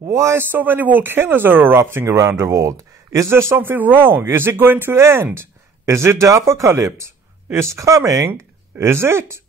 Why so many volcanoes are erupting around the world? Is there something wrong? Is it going to end? Is it the apocalypse? It's coming, is it?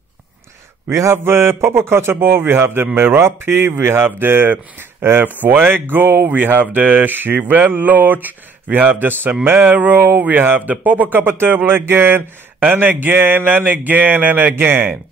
We have uh, Popocatépetl, we have the Merapi, we have the uh, Fuego, we have the Shiveluch, we have the Semeru, we have the Popocatépetl again, and again, and again, and again.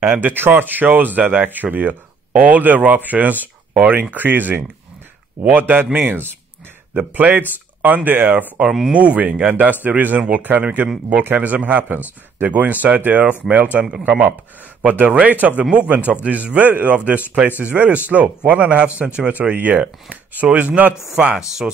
And the chart shows that actually all the eruptions are increasing. What that means, the plates on the earth are moving, and that's the reason volcanic volcanism happens. They go inside the earth, melt, and come up. But the rate of the movement of this very, of this place is very slow, one and a half centimeter a year. So it's not fast. So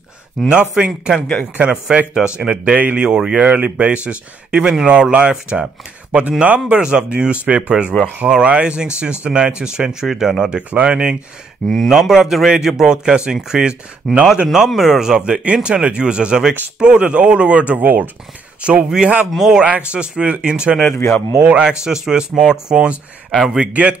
nothing can can affect us in a daily or yearly basis, even in our lifetime. But the numbers of newspapers were rising since the 19th century. They're not declining. Number of the radio broadcasts increased. Now the numbers of the internet users have exploded all over the world. So we have more access to internet. We have more access to smartphones and we get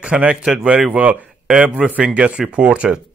connected very well. Everything gets reported.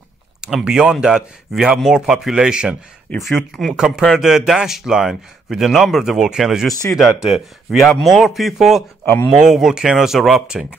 And beyond that, we have more population. If you compare the dashed line with the number of the volcanoes, you see that uh, we have more people and more volcanoes erupting.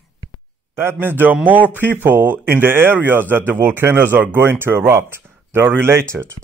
That means there are more people in the areas that the volcanoes are going to erupt. They are related.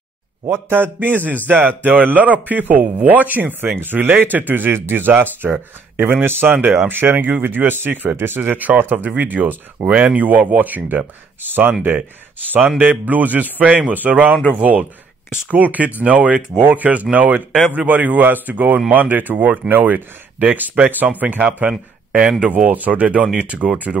What that means is that there are a lot of people watching things related to this disaster. Even this Sunday, I'm sharing you with you a secret. This is a chart of the videos when you are watching them. Sunday. Sunday blues is famous around the world. School kids know it, workers know it, everybody who has to go on Monday to work know it. They expect something happen end the world, so they don't need to go to the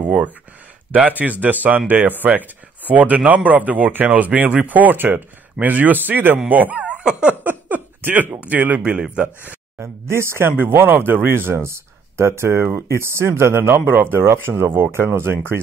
work. That is the Sunday effect. For the number of the volcanoes being reported, means you see them more. do, you, do you believe that? And this can be one of the reasons that uh, it seems that the number of the eruptions of volcanoes increasing.